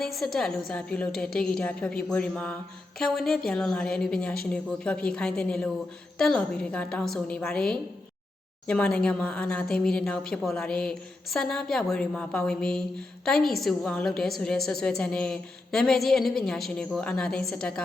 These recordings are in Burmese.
သိန်းစစ်တပ်အလို့စားပြုလုပ်တဲ့တေဂီတာဖျော်ဖြေပွဲတွေမှာခံဝင်နဲ့ပြန်လွန်လာတဲ့အနုပညာရှင်တွေကိုဖျော်ဖြေခိုင်းတဲ့နေလို့တက်လော်ဘီတွေကတောင်းဆိုနေပါတယ်။မြန်မာနိုင်ငံမှာအာဏာသိမ်းပြီးတဲ့နောက်ဖြစ်ပေါ်လာတဲ့ဆန္ဒပြပွဲတွေမှာပါဝင်ပြီးတိုင်းပြည်စုအောင်လုပ်တဲ့ဆိုတဲ့ဆွဆွဲချက်နဲ့နာမည်ကြီးအနုပညာရှင်တွေကိုအာဏာသိမ်းစစ်တပ်က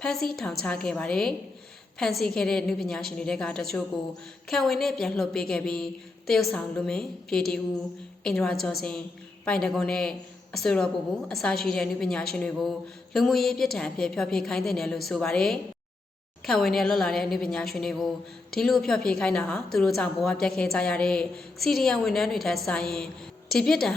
ဖမ်းဆီးထောင်ချခဲ့ပါတယ်။ဖမ်းဆီးခဲ့တဲ့အနုပညာရှင်တွေကတချို့ကိုခံဝင်နဲ့ပြန်လှုပ်ပေးခဲ့ပြီးတရုတ်ဆောင်လူမင်းပြေတီဦးအိန္ဒြာကျော်စင်ပိုင်တကွန်နဲ့ အစိုးရပူပူအစားရှိတဲ့အနုပညာရှင်တွေကိုလူမှုရေးပြစ်ဒဏ်အဖြစ်ဖျော်ဖြေခိုင်းတဲ့တယ်လို့ဆိုပါတယ်။ခံဝင်နဲ့လွတ်လာတဲ့အနုပညာရှင်တွေကိုဒီလိုဖျော်ဖြေခိုင်းတာဟာသူတို့ကြောင့်ဘဝပြတ်ခဲ့ကြရတဲ့စီရီယံဝန်ထမ်းတွေထက်ဆိုင်ရင်ဒီပြစ်ဒဏ်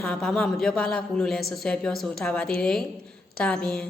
ဟာဘာမှမပြောပါလောက်ဘူးလို့လည်းဆွဆွဲပြောဆိုထားပါသေးတယ်။ဒါအပြင်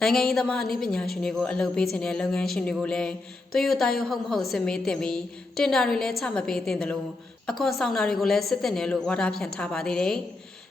နိုင်ငံရေးသမားအနုပညာရှင်တွေကိုအလုပ်ပေးခြင်းတဲ့လုပ်ငန်းရှင်တွေကိုလည်းသွေးရတာရဟုတ်မဟုတ်စစ်မေးတင်ပြီးတင်တာတွေလည်းချမပေးတင်တယ်လို့အခွန်ဆောင်တာတွေကိုလည်းစစ်တင်တယ်လို့ဝါဒဖြန့်ထားပါသေးတယ်။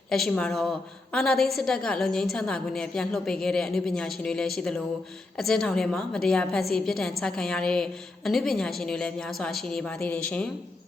လက်ရှိမှာတော့အာနာသိန်းစစ်တပ်ကလုံငင်းချမ်းသာခွင့်နဲ့ပြန်လှုပ်ပေးခဲ့တဲ့အနုပညာရှင်တွေလည်းရှိသလိုအကျဉ်းထောင်ထဲမှာမတရားဖန်ဆီးပြစ်ဒဏ်ချခံရတဲ့အနုပညာရှင်တွေလည်းများစွာရှိနေပါသေးတယ်ရှင်။